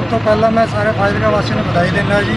ਮੈਂ ਸਾਰੇ ਫਾਜ਼ਿਲਕਾ ਵਾਸੀਆਂ ਨੂੰ ਵਧਾਈ ਦਿੰਦਾ ਜੀ।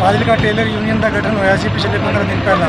ਫਾਜ਼ਿਲਕਾ ਟੇਲਰ ਯੂਨੀਅਨ ਦਾ ਗਠਨ ਹੋਇਆ ਸੀ ਪਿਛਲੇ 15 ਦਿਨ ਪਹਿਲਾਂ।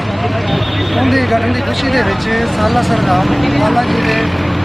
ਉਹਦੇ ਗਠਨ ਦੀ ਖੁਸ਼ੀ ਦੇ ਵਿੱਚ ਸਾਲਾ ਸਰਦਾਮ ਬਾਲਾ ਜੀ ਦੇ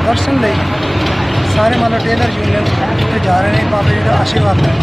ਦਰਸ਼ਨ ਲਈ ਸਾਰੇ ਮਤਲਬ ਟੇਲਰ ਯੂਨੀਅਨ ਉੱਥੇ ਜਾ ਰਹੇ ਨੇ। ਬਾਬਾ ਜੀ ਦਾ ਆਸ਼ੀਰਵਾਦ ਲੈਣ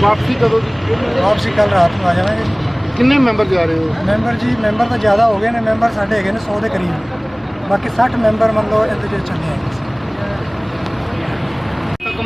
ਵਾਪਸੀ ਕਦੋਂ ਦੀ? ਵਾਪਸੀ ਕੱਲ ਰਾਤ ਨੂੰ ਆ ਜਾਵਾਂਗੇ ਕਿੰਨੇ ਮੈਂਬਰ ਜਾ ਰਹੇ ਹੋ? ਮੈਂਬਰ ਜੀ ਮੈਂਬਰ ਤਾਂ ਜ਼ਿਆਦਾ ਹੋ ਗਏ ਨੇ। ਮੈਂਬਰ ਸਾਡੇ ਹੈਗੇ ਨੇ 100 ਦੇ ਕਰੀਬ। ਬਾਕੀ 60 ਮੈਂਬਰ ਮੰਨ ਲਓ ਇਹਦੇ ਵਿੱਚ ਚੱਲੇ ਆ।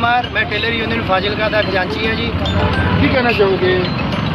ਕੁਮਾਰ ਮੈਂ ਟੇਲਰ ਯੂਨੀਅਨ ਫਾਜ਼ਿਲਕਾ ਦਾ ਖਜ਼ਾਨਚੀ ਹਾਂ ਜੀ। ਕੀ ਕਹਿਣਾ ਚਾਹੋਗੇ?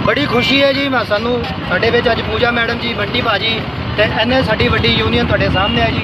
ਬੜੀ ਖੁਸ਼ੀ ਹੈ ਜੀ ਮੈਂ ਸਾਨੂੰ ਸਾਡੇ ਵਿੱਚ ਅੱਜ ਪੂਜਾ ਮੈਡਮ ਜੀ ਬੰਟੀ ਭਾਜੀ ਤੇ ਇਹਨੇ ਸਾਡੀ ਵੱਡੀ ਯੂਨੀਅਨ ਤੁਹਾਡੇ ਸਾਹਮਣੇ ਹੈ ਜੀ।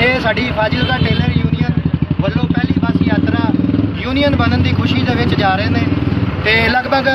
ਇਹ ਸਾਡੀ ਫਾਜ਼ਿਲਕਾ ਟੇਲਰ ਯੂਨੀਅਨ ਵੱਲੋਂ ਪਹਿਲੀ ਬੱਸ ਯਾਤਰਾ ਯੂਨੀਅਨ ਬਣਨ ਦੀ ਖੁਸ਼ੀ ਦੇ ਵਿੱਚ ਜਾ ਰਹੇ ਨੇ ਤੇ ਲਗਭਗ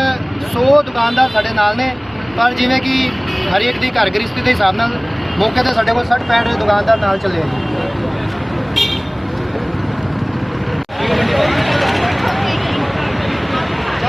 100 ਦੁਕਾਨਦਾਰ ਸਾਡੇ ਨਾਲ ਨੇ। ਪਰ ਜਿਵੇਂ ਕਿ ਹਰ ਇੱਕ ਦੀ ਘਰ ਗ੍ਰਸਤੀ ਦੇ ਹਿਸਾਬ ਨਾਲ ਮੌਕੇ ਤੇ ਸਾਡੇ ਕੋਲ 60 65 ਦੁਕਾਨਦਾਰ ਨਾਲ ਚੱਲੇ ਆ ਜੀ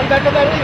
ਚੱਲ ਬੈਠੋ